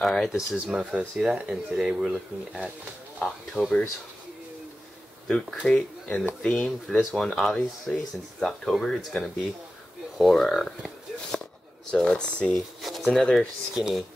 Alright, this is MoFoCThat, and today we're looking at October's Loot Crate, and the theme for this one, obviously, since it's October, it's gonna be horror. So let's see. It's another skinny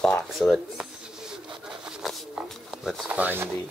box, so let's let's find the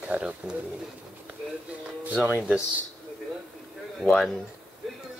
cut open the there's only this one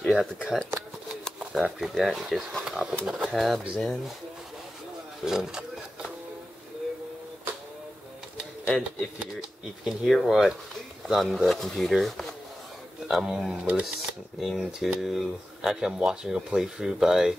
you have to cut so after that, you just pop the tabs in. Boom. And if you if you can hear what's on the computer, I'm listening to. Actually, I'm watching a playthrough by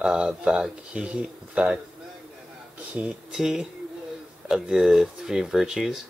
uh, Vakiti of the Three Virtues.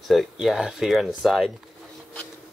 So yeah, if you're on the side,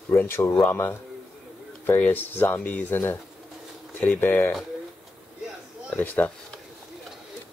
Rencho Rama, various zombies and a teddy bear, other stuff.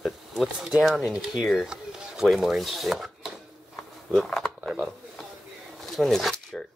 But what's down in here is way more interesting. Whoop, water bottle. This one is a shirt.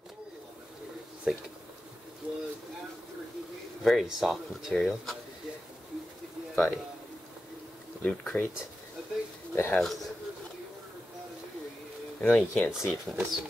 It's like very soft material by Loot Crate. It has. I know you can't see it from this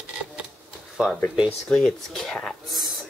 far, but basically it's cats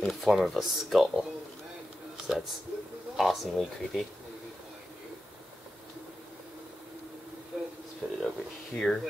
in the form of a skull. So that's awesomely creepy. Let's put it over here.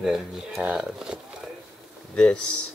Then we have this,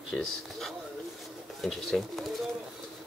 which is interesting.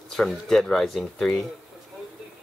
It's from Dead Rising 3,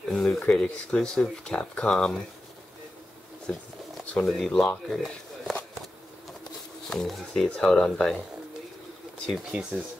and Loot Crate exclusive, Capcom. it's one of the lockers. And you can see it's held on by two pieces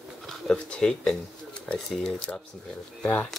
of tape and I see it drops something on back.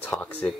Toxic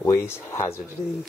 waste hazardly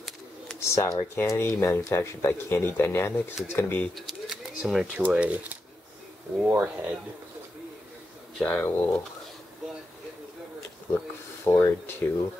sour candy manufactured by Candy Dynamics. It's going to be similar to a warhead, which I will look forward to.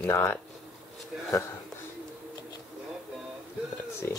Not. Let's see.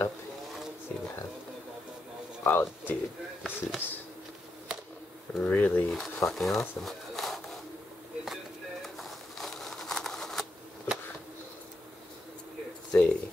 up. see what happens. Oh, dude, this is really fucking awesome. See.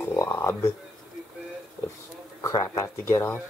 glob of crap I have to get off.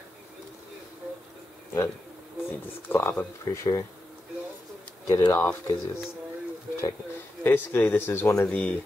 see this glob, I'm pretty sure. Get it off because it's. Basically, this is one of the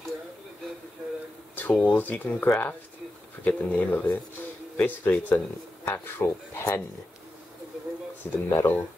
tools you can craft. Forget the name of it. Basically, it's an actual pen. See the metal?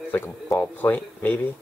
It's like a ballpoint, maybe?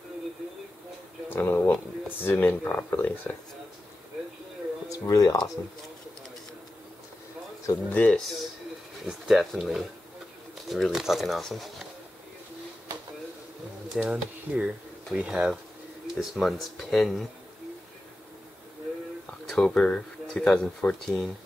I don't know, it won't zoom in properly, so. It's really awesome. So this is definitely really fucking awesome. And down here, we have this month's pin October 2014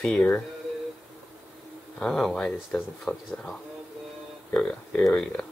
Fear. I don't know why this doesn't focus at all. Here we go. Here we go.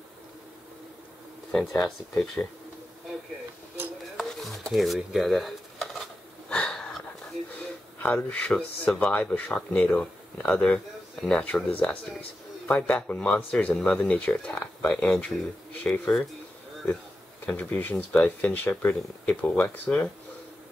Fantastic picture. Here we got a how to survive a sharknado and other natural disasters. Fight back when monsters and mother nature attack by Andrew Shaffer with contributions by Fin Shepard and April Wexler.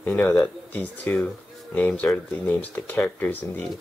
You know that these two names are the names of the characters in the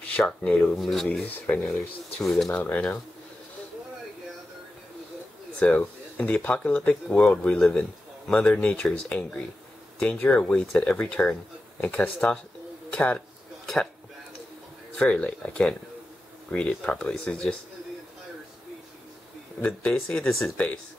Sharknado movies. Right now, there's two of them out right now. So, in the apocalyptic world we live in, Mother Nature is angry. Danger awaits at every turn, and Castas... Cat... Cat... It's very late. I can't read it properly, so just... But basically, this is based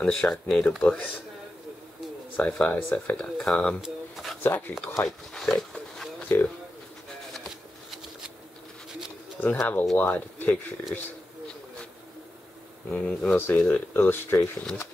on the Sharknado books. Sci-fi, sci-fi.com. It's actually quite thick, too. Doesn't have a lot of pictures. Mm, mostly illustrations.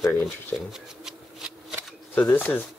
Very interesting. So this is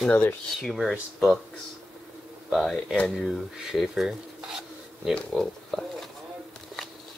another humorous books by Andrew Shaffer. New, whoa, fuck.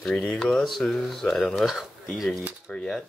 3D glasses. I don't know these are used for yet.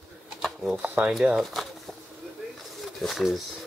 We'll find out. This is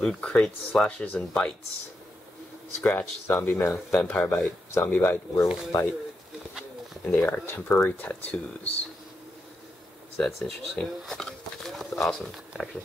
Loot crates, slashes, and bites. Scratch, zombie mouth, vampire bite, zombie bite, werewolf bite. And they are temporary tattoos. So that's interesting. That's awesome, actually.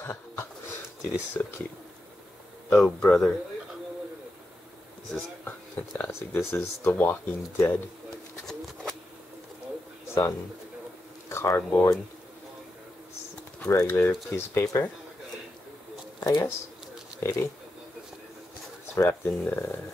Dude, this is so cute. Oh, brother. This is fantastic. This is The Walking Dead. On cardboard. Regular piece of paper. I guess. Maybe. It's wrapped in the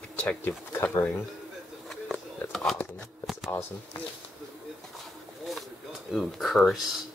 protective covering. That's awesome. That's awesome. Ooh, curse.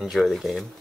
Enjoy the game.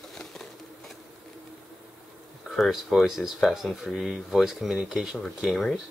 Curse voice is fast and free voice communication for gamers.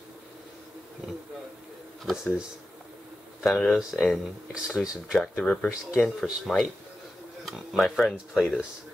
Hmm. This is Thanatos and exclusive Jack the Ripper skin for Smite. My friends play this.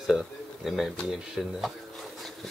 So, they might be interested in that.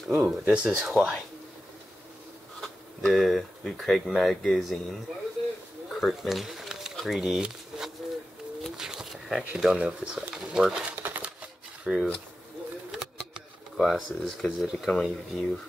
Ooh, this is why. The Loot Crate magazine, Kurtman 3D. I actually don't know if this works through glasses because it can only view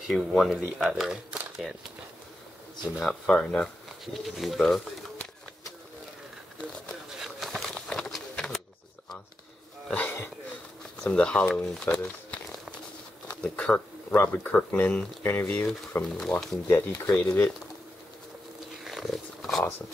view one or the other. Can't zoom out far enough to view both. Oh, this is awesome. Some of the Halloween photos. The Kirk Robert Kirkman interview from The Walking Dead. He created it. That's awesome.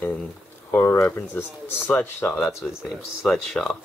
And horror references. Sledgesaw, that's what his name is. Sledgesaw.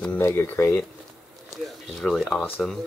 Mega Crate, which is really awesome.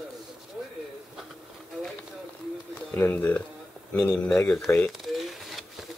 And then the mini Mega Crate,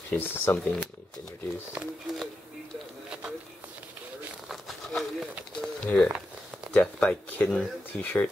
which is something we've introduced. Here, Death by Kitten t-shirt,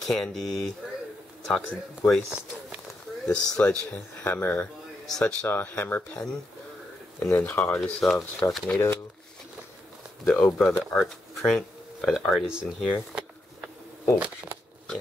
candy, toxic waste, the sledgehammer, sledgesaw hammer pen, and then Hardest of Sharknado, the Oh Brother art print by the artist in here. Oh, yeah.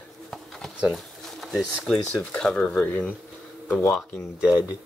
It's an exclusive cover version, The Walking Dead,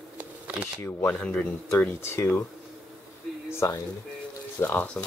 issue 132, signed. This is awesome.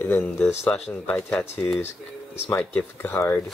And then the slash and bite tattoos, Smite gift card.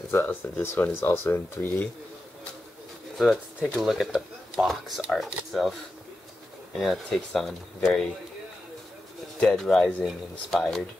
This one is also in 3D. So let's take a look at the box art itself. And it takes on very Dead Rising inspired.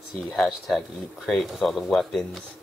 See hashtag Loot Crate with all the weapons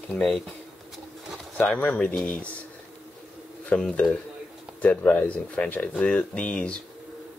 you can make. So I remember these from the Dead Rising franchise. these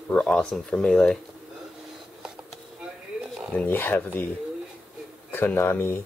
were awesome for Melee. Then you have the Konami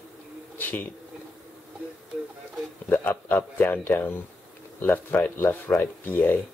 cheat. The up, up, down, down, left, right, left, right, BA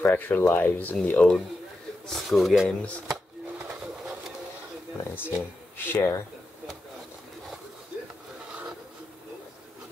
for extra lives in the old school games. I see. Share.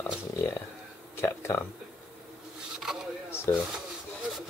Awesome, yeah. Capcom. So,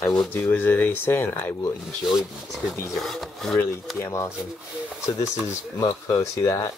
I will do as they say and I will enjoy these because these are really damn awesome. So this is Mofo, see that?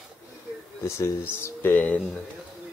This has been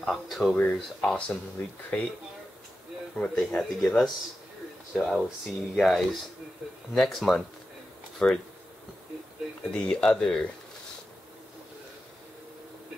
October's awesome loot crate from what they had to give us. So I will see you guys next month for the other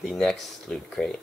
the next loot crate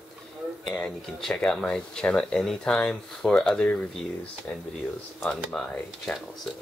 and you can check out my channel anytime for other reviews and videos on my channel. So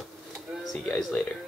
see you guys later